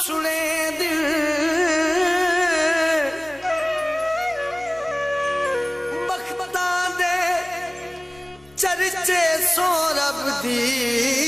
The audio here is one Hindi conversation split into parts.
ਸੁਣੇ ਦਿਲ। ਬਖਤਾਂ ਦੇ ਚਰਚੇ ਸੋ ਰੱਬ ਦੀ।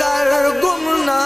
कर गुमना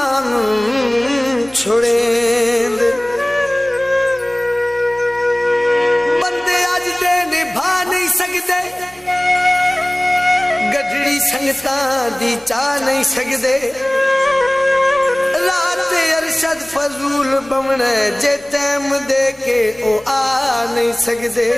छुड़ेंद बंदे अज दे निभा नहीं सकते। गजड़ी संगता दी चा नहीं सकते। रात अरशद फजूल बमने जे टैम दे के ओ आ नहीं सकते।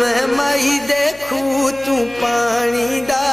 मैं माही देखू तू पानी दा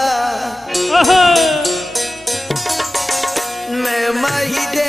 मैं माही दे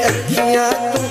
ਅੱਖੀਆਂ ਤੂੰ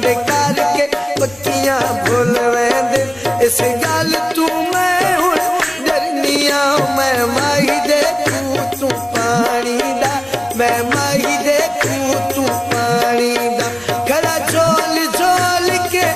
बंद करके पक्कियाँ भुल वेंदे इस गल तू मैं हुन डरनिया मैं माई दे तू तू पानी दा। मैं माई दे तू तू पानी दा। खड़ा झोल झोल के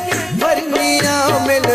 भरनिया मिल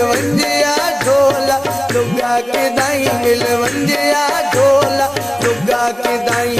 ढोला। लुगा के दाई मिल ढोला। लुगा के दाई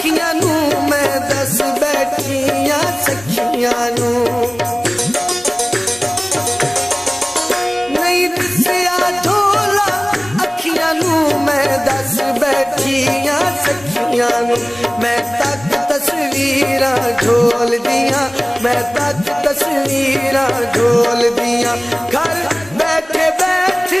ਅੱਖੀਆਂ ਨੂੰ, ਮੈਂ ਤੱਕ ਤਸਵੀਰਾਂ ਝੋਲਦੀਆਂ, ਮੈਂ ਤੱਕ ਤਸਵੀਰਾਂ ਝੋਲਦੀਆਂ। ਘਰ ਬੈਠੇ ਬੈਠੇ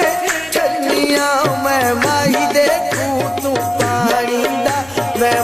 ਛੱਲੀਆਂ ਮੈਂ ਮਾਹੀ ਦੇਖੂ ਤੂੰ ਪਾਣੀ ਦਾ, ਮੈਂ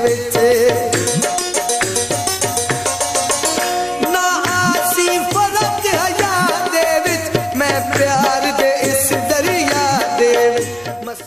every time.